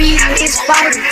is fighting.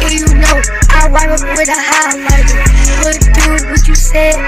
And you know, I ride up with a highlighter. What dude, what you said?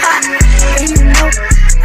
Ha! And you know,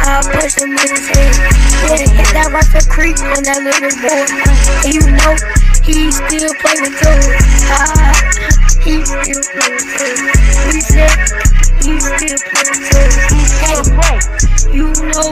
I push him in his head. Yeah, hit that rifle creep on that little boy. And you know, he still play with toys. Ha! He still play with toys. He said, he still play with toys. Hey, you know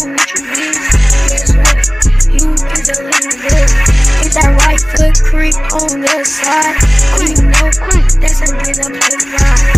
foot on the side. Oh, no know, that's a up and ride.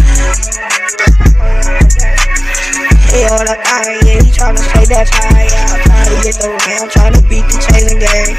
Hey, all the guy, yeah, he tryna say that's high, yeah. I'm trying get the ring, I'm trying beat the chasing game.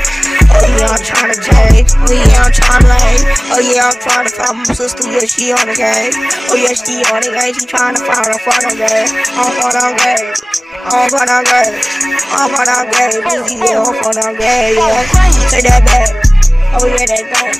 Oh, yeah, I'm trying to change. Oh, yeah, I'm trying to. Oh, yeah, I'm trying to find my sister, yeah, she on the game. Oh, yeah, she on the game, she trying to find her fun on game. I'm on game. I'm on game. I'm on game. Busy, yeah, I'm on game, yeah. Take that back. Oh, yeah, that back.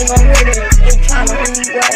Ain't gon' hit it, they tryna wet.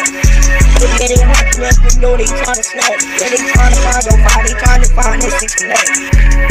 But yeah, they hot to you know they tryna snap. Yeah, they tryna find your body, tryna find that six neck.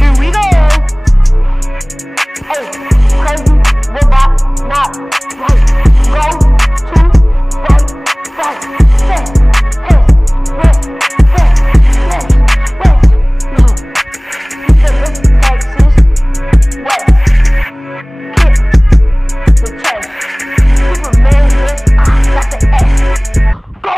Here we go.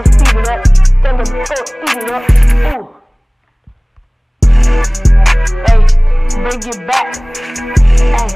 Slow down, no speed it up. Then the boat it up. Ooh. Hey, bring it back. Hey,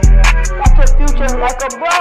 that's the future like a bro.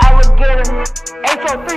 Alligator, HO3,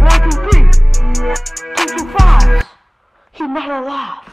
123, 225. He's not alive.